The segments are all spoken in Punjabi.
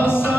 awesome.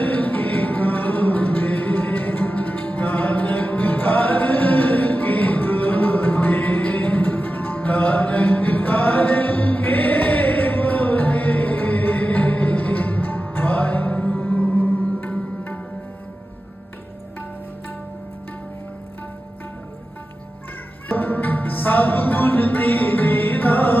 ਸਭ ਗੁਣ ਤੇਰੇ ਨਾਮ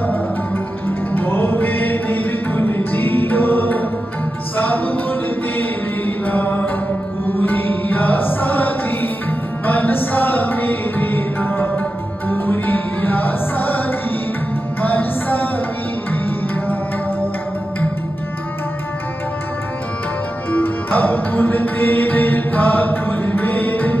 ਅਬ ਗੁਣ ਤੇਰੇ ਠਾਕੁਰ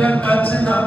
ਗੁਣ ਮੇਰਾ ਕਛ ਨਾ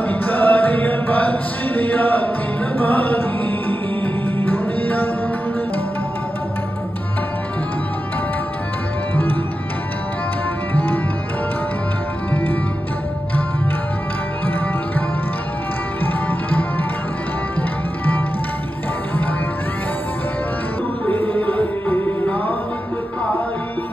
ਬਖਸ਼ ਲਿਆ ਕਿਨ ਮਾਗੀ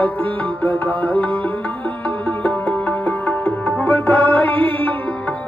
ਬਦੀ ਬਦਾਈ ਵਧਾਈ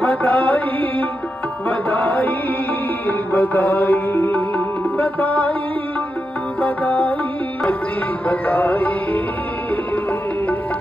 ਵਧਾਈ ਵਧਾਈ ਵਧਾਈ। ਵਧਾਈ ਵਧਾਈ। ਬਦੀ ਵਧਾਈ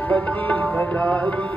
ਬਦੀ ਵਧਾਈ।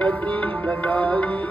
ਬਦੀ ਵਧਾਈ।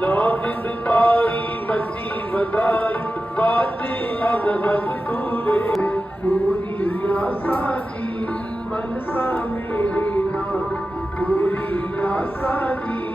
ਨਾਮ ਪਾਈ ਬੱਜੀ ਵਧਾਈ। ਬਾਤੇ ਅਨਹਦ ਤੂਰੇ ਪੂਰੀ ਆਸਾ ਜੀ ਮਨਸਾ ਮੇਰੇ ਨਾਮ ਪੂਰੀ ਆਸਾ ਜੀ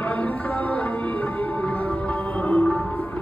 ਮਨਸਾ ਮੇਰੇ ਨਾਮ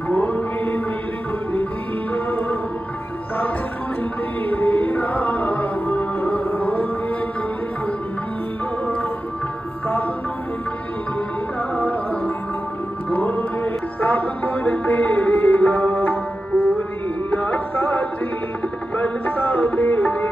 ਹੋਗੇ ਨਿਰਗੁਣ ਜੀਓ ਸਭ ਗੁਣ ਤੇਰੇ ਨਾਮ। ਹੋਗੇ ਨਿਰਗੁਣ ਜੀਓ ਸਭ ਗੁਣ ਤੇਰੇ ਨਾਮ। ਹੋਵੇ ਸਭ ਗੁਣ ਤੇਰੇ ਨਾਮ। ਜੀ ਮਨਸਾ ਮੇਰੇ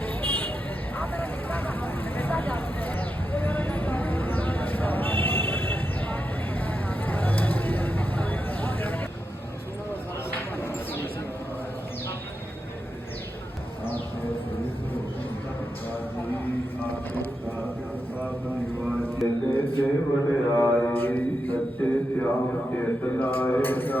ਵਡਿਆਈ ਸੱਚੇ ਸਿਆਮ ਚੇਤ ਲਾਏਗਾ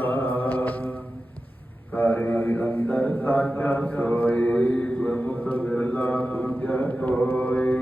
ਕਰੀ ਅੰਦਰ ਸਾਚਾ ਸੋਈ ਗੁਰਮੁਖ ਵਿਰਲਾ ਪੁੱਜੈ ਕੋਈ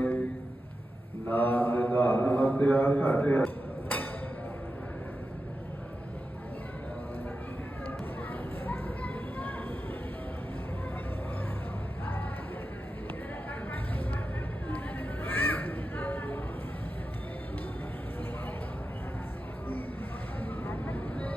ਨਾਮ ਦਾਨ ਮਤਿਆ ਘਟਿਆ